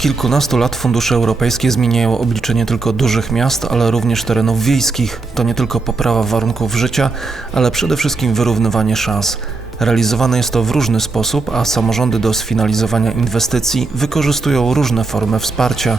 kilkunastu lat fundusze europejskie zmieniają oblicze nie tylko dużych miast, ale również terenów wiejskich. To nie tylko poprawa warunków życia, ale przede wszystkim wyrównywanie szans. Realizowane jest to w różny sposób, a samorządy do sfinalizowania inwestycji wykorzystują różne formy wsparcia.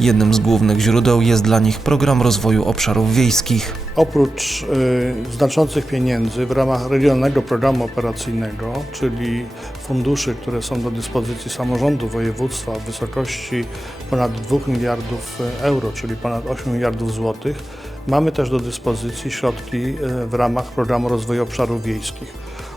Jednym z głównych źródeł jest dla nich program rozwoju obszarów wiejskich. Oprócz y, znaczących pieniędzy w ramach regionalnego programu operacyjnego, czyli funduszy, które są do dyspozycji samorządu województwa w wysokości ponad 2 miliardów euro, czyli ponad 8 miliardów złotych, mamy też do dyspozycji środki y, w ramach programu rozwoju obszarów wiejskich.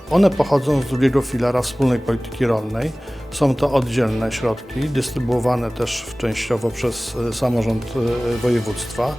One pochodzą z drugiego filara wspólnej polityki rolnej. Są to oddzielne środki, dystrybuowane też częściowo przez y, samorząd y, województwa.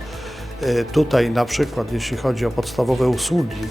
E, Tutaj na przykład jeśli chodzi o podstawowe usługi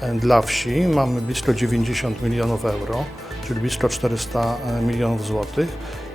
e, dla wsi mamy blisko 90 milionów euro, czyli blisko 400 milionów złotych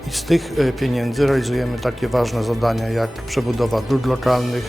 i z tych e, pieniędzy realizujemy takie ważne zadania jak przebudowa dróg lokalnych,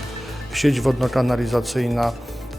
sieć wodno-kanalizacyjna,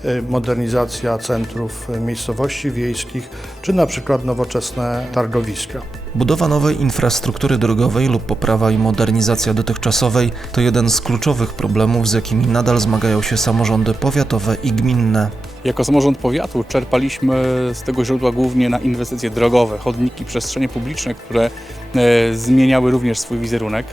e, modernizacja centrów e, miejscowości wiejskich czy na przykład nowoczesne targowiska. Budowa nowej infrastruktury drogowej lub poprawa i modernizacja dotychczasowej to jeden z kluczowych problemów, z jakimi nadal zmagają się samorządy powiatowe i gminne. Jako samorząd powiatu czerpaliśmy z tego źródła głównie na inwestycje drogowe, chodniki, przestrzenie publiczne, które e, zmieniały również swój wizerunek.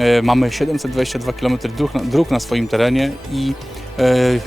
E, mamy 722 km dróg, na swoim terenie i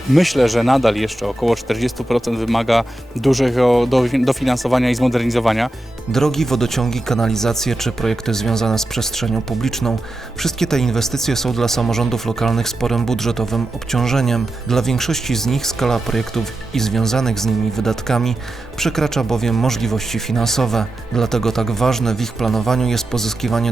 myślę, że nadal jeszcze około 40% wymaga dużego do- dofinansowania i zmodernizowania. Drogi, wodociągi, kanalizacje czy projekty związane z przestrzenią publiczną wszystkie te inwestycje są dla samorządów lokalnych sporym budżetowym obciążeniem. Dla większości z nich skala projektów i związanych z nimi wydatkami przekracza bowiem możliwości finansowe. Dlatego tak ważne w ich planowaniu jest pozyskiwanie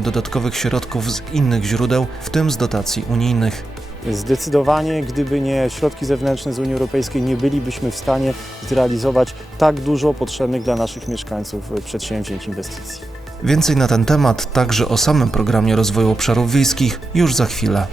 dodatkowych środków z innych źródeł, w tym z dotacji unijnych. Zdecydowanie, gdyby nie środki zewnętrzne z Unii Europejskiej, nie bylibyśmy w stanie zrealizować tak dużo potrzebnych dla naszych mieszkańców przedsięwzięć inwestycji. Więcej na ten temat, także o samym programie rozwoju obszarów wiejskich, już za chwilę.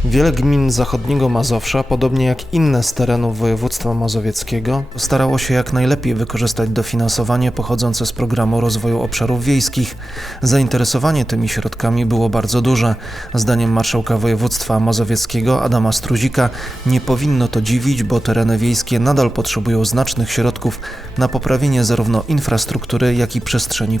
Wiele gmin zachodniego Mazowsza, podobnie jak inne z terenów województwa mazowieckiego, starało się jak najlepiej wykorzystać dofinansowanie pochodzące z programu rozwoju obszarów wiejskich. Zainteresowanie tymi środkami było bardzo duże. Zdaniem marszałka województwa mazowieckiego Adama Struzika nie powinno to dziwić, bo tereny wiejskie nadal potrzebują znacznych środków na poprawienie zarówno infrastruktury, jak i przestrzeni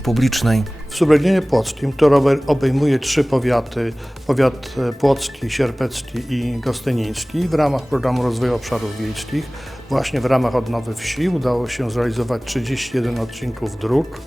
publicznej. W subregionie płockim, obe- obejmuje trzy powiaty, powiat e, płocki, sierpecki i gostyniński, w ramach programu rozwoju obszarów wiejskich, właśnie w ramach odnowy wsi udało się zrealizować 31 odcinków dróg,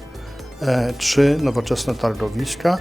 e, trzy nowoczesne targowiska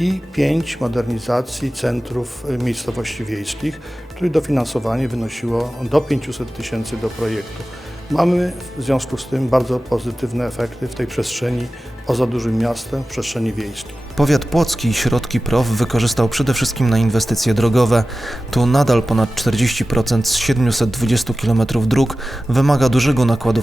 i pięć modernizacji centrów e, miejscowości wiejskich, których dofinansowanie wynosiło do 500 tysięcy do projektu. Mamy w związku z tym bardzo pozytywne efekty w tej przestrzeni poza dużym miastem, w przestrzeni wiejskiej. Powiat płocki środki PROW wykorzystał przede wszystkim na inwestycje drogowe. Tu nadal ponad 40% z 720 km dróg wymaga dużego nakładu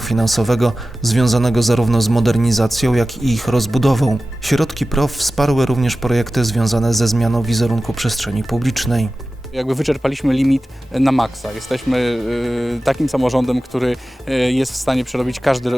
finansowego związanego zarówno z modernizacją, jak i ich rozbudową. Środki PROW wsparły również projekty związane ze zmianą wizerunku przestrzeni publicznej. Jakby wyczerpaliśmy limit na maksa. Jesteśmy y, takim samorządem, który y, jest w stanie przerobić każdą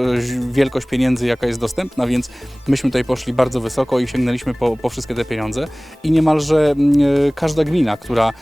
wielkość pieniędzy, jaka jest dostępna, więc myśmy tutaj poszli bardzo wysoko i sięgnęliśmy po, po wszystkie te pieniądze. I niemalże każda gmina, która,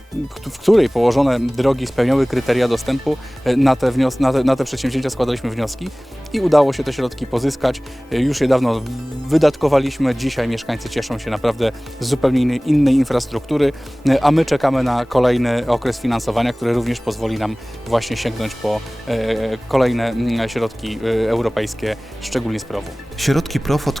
w której położone drogi spełniały kryteria dostępu, na te, wnios- na te, na te przedsięwzięcia składaliśmy wnioski i udało się te środki pozyskać. Y, Już je dawno wydatkowaliśmy. Dzisiaj mieszkańcy cieszą się naprawdę z zupełnie innej, innej infrastruktury, y, a my czekamy na kolejny okres finansowania, który również pozwoli nam właśnie sięgnąć po e, kolejne środki e, europejskie, szczególnie z PROW-u. Środki PROW od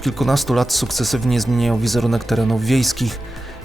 kilkunastu lat sukcesywnie zmieniają wizerunek terenów wiejskich.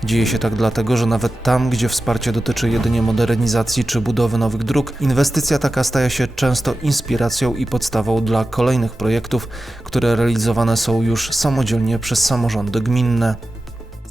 Dzieje się tak dlatego, że nawet tam, gdzie wsparcie dotyczy jedynie modernizacji czy budowy nowych dróg, inwestycja taka staje się często inspiracją i podstawą dla kolejnych projektów, które realizowane są już samodzielnie przez samorządy gminne.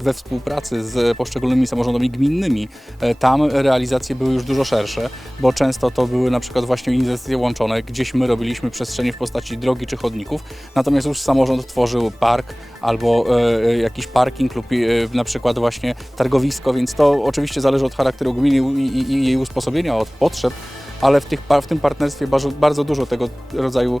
We współpracy z poszczególnymi samorządami gminnymi. E, Tam realizacje były już dużo szersze, bo często to były na przykład właśnie inwestycje łączone, gdzieś my robiliśmy przestrzenie w postaci drogi czy chodników, natomiast już samorząd tworzył park albo e, jakiś parking lub e, na przykład właśnie targowisko, więc to oczywiście zależy od charakteru gminy i jej usposobienia, od potrzeb, ale w, tych, w tym partnerstwie bardzo, bardzo dużo tego rodzaju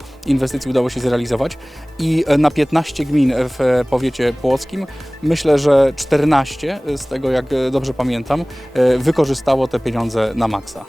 inwestycji udało się zrealizować i e, na 15 gmin w e, powiecie płockim myślę, że 14 z tego jak e, dobrze pamiętam e, wykorzystało te pieniądze na maksa.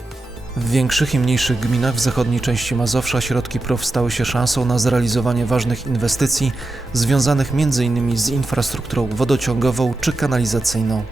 W większych i mniejszych gminach w zachodniej części Mazowsza środki PROW stały się szansą na zrealizowanie ważnych inwestycji związanych m.in. z infrastrukturą wodociągową czy kanalizacyjną.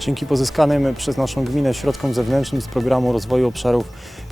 Dzięki pozyskanym przez naszą gminę środkom zewnętrznym z programu rozwoju obszarów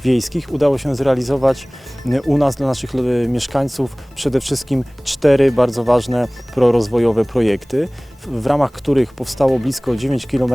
wiejskich udało się zrealizować y, u nas dla naszych y, mieszkańców przede wszystkim cztery bardzo ważne prorozwojowe projekty, w- ramach których powstało blisko 9 km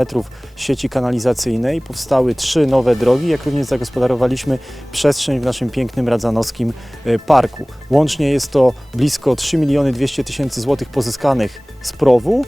sieci kanalizacyjnej, powstały trzy nowe drogi, jak również zagospodarowaliśmy przestrzeń w naszym pięknym Radzanowskim y, Parku. Łącznie jest to blisko 3 miliony 200 tysięcy złotych pozyskanych z PROW-u,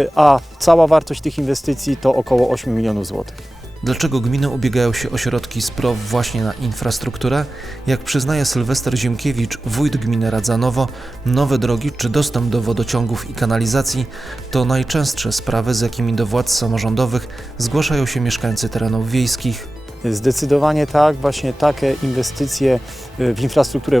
a cała wartość tych inwestycji to około 8 milionów złotych. Dlaczego gminy ubiegają się o środki z PROW właśnie na infrastrukturę? Jak przyznaje Sylwester Ziemkiewicz, wójt gminy Radzanowo, nowe drogi czy dostęp do wodociągów i kanalizacji to najczęstsze sprawy, z jakimi do władz samorządowych zgłaszają się mieszkańcy terenów wiejskich. Zdecydowanie tak, właśnie takie inwestycje y, w infrastrukturę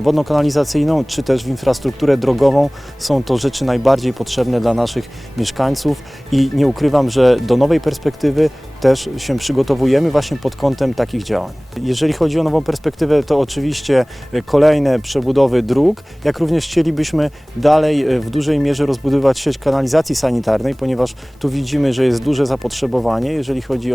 wodno-kanalizacyjną czy też w infrastrukturę drogową są to rzeczy najbardziej potrzebne dla naszych mieszkańców. I nie ukrywam, że do nowej perspektywy też się przygotowujemy właśnie pod kątem takich działań. Jeżeli chodzi o nową perspektywę, to oczywiście kolejne przebudowy dróg, jak również chcielibyśmy dalej y, w dużej mierze rozbudować sieć kanalizacji sanitarnej, ponieważ tu widzimy, że jest duże zapotrzebowanie, jeżeli chodzi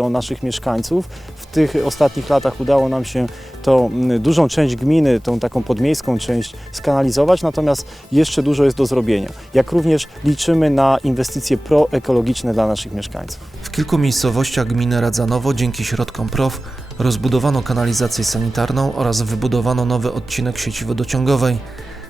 o naszych mieszkańców. W tych ostatnich latach udało nam się mm, dużą część gminy, tą taką podmiejską część skanalizować, natomiast jeszcze dużo jest do zrobienia. Jak również liczymy na inwestycje proekologiczne dla naszych mieszkańców. Kilku miejscowościach gminy Radzanowo dzięki środkom PROW rozbudowano kanalizację sanitarną oraz wybudowano nowy odcinek sieci wodociągowej.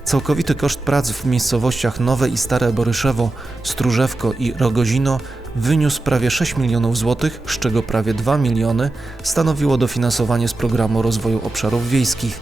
Całkowity koszt prac w miejscowościach Nowe i Stare Boryszewo, Stróżewko i Rogozino wyniósł prawie 6 milionów złotych, z czego prawie 2 miliony stanowiło dofinansowanie z programu rozwoju obszarów wiejskich.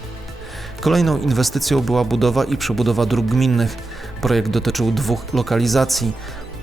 Kolejną inwestycją była budowa i przebudowa dróg gminnych. Projekt dotyczył dwóch lokalizacji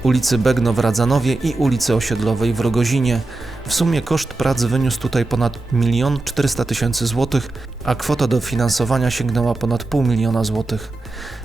ulicy Begno w Radzanowie i ulicy Osiedlowej w Rogozinie. W sumie koszt prac wyniósł tutaj ponad 1 400 tysięcy złotych, a kwota dofinansowania sięgnęła ponad pół miliona złotych.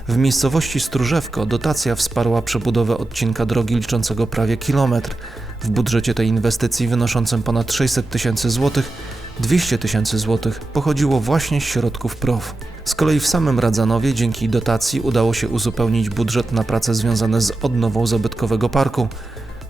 W miejscowości Stróżewko dotacja wsparła przebudowę odcinka drogi liczącego prawie kilometr. W budżecie tej inwestycji wynoszącym ponad 600 tysięcy złotych 200 tysięcy złotych pochodziło właśnie z środków PROW. Z kolei w samym Radzanowie dzięki dotacji udało się uzupełnić budżet na prace związane z odnową zabytkowego parku.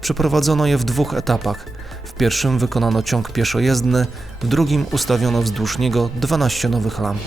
Przeprowadzono je w dwóch etapach. W pierwszym wykonano ciąg pieszojezdny, w drugim ustawiono wzdłuż niego 12 nowych lamp.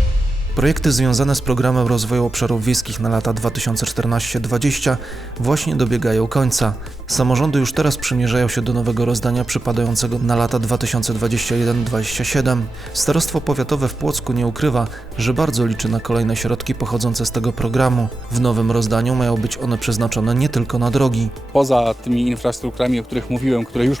Projekty związane z programem rozwoju obszarów wiejskich na lata 2014-2020 właśnie dobiegają końca. Samorządy już teraz przymierzają się do nowego rozdania przypadającego na lata 2021-2027. Starostwo Powiatowe w Płocku nie ukrywa, że bardzo liczy na kolejne środki pochodzące z tego programu. W nowym rozdaniu mają być one przeznaczone nie tylko na drogi. Poza tymi infrastrukturami, o których mówiłem, które już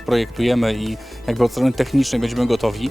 projektujemy i jakby od strony technicznej będziemy gotowi,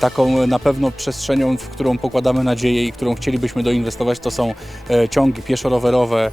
taką na pewno przestrzenią, w którą pokładamy nadzieję i którą chcielibyśmy doinwestować, to są e, ciągi pieszo-rowerowe,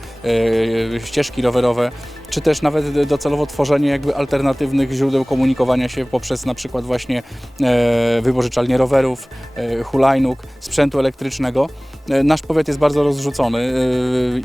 e, ścieżki rowerowe, czy też nawet docelowo tworzenie jakby alternatywnych źródeł komunikowania się poprzez na przykład właśnie e, wypożyczalnie rowerów, e, hulajnóg, sprzętu elektrycznego. E, Nasz powiat jest bardzo rozrzucony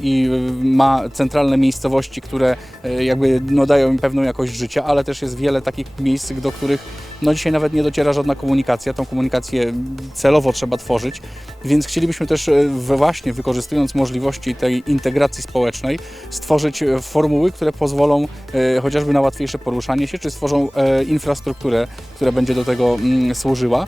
i ma centralne miejscowości, które jakby no, dają im pewną jakość życia, ale też jest wiele takich miejsc, do których no, dzisiaj nawet nie dociera żadna komunikacja. Tą komunikację celowo trzeba tworzyć, więc chcielibyśmy też właśnie wykorzystując możliwości tej integracji społecznej stworzyć formuły, które pozwolą e, chociażby na łatwiejsze poruszanie się, czy stworzą e, infrastrukturę, która będzie do tego mm, służyła.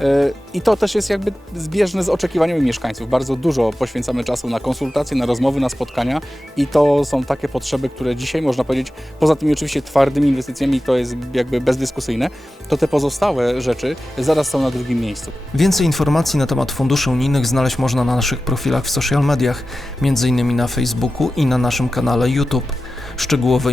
E, I to też jest jakby zbieżne z oczekiwaniami mieszkańców. Bardzo dużo poświęcamy czasu na konsultacje, na rozmowy, na spotkania i to są takie potrzeby, które dzisiaj można powiedzieć, poza tymi oczywiście twardymi inwestycjami, to jest jakby bezdyskusyjne, to te pozostałe rzeczy zaraz są na drugim miejscu. Więcej informacji na temat funduszy unijnych znaleźć można na naszych profilach w social mediach, m.in. na Facebooku i na naszym kanale YouTube. Szczegółowe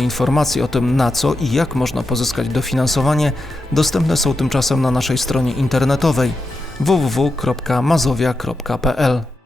informacje o tym, na co i jak można pozyskać dofinansowanie, dostępne są tymczasem na naszej stronie internetowej www.mazowia.pl.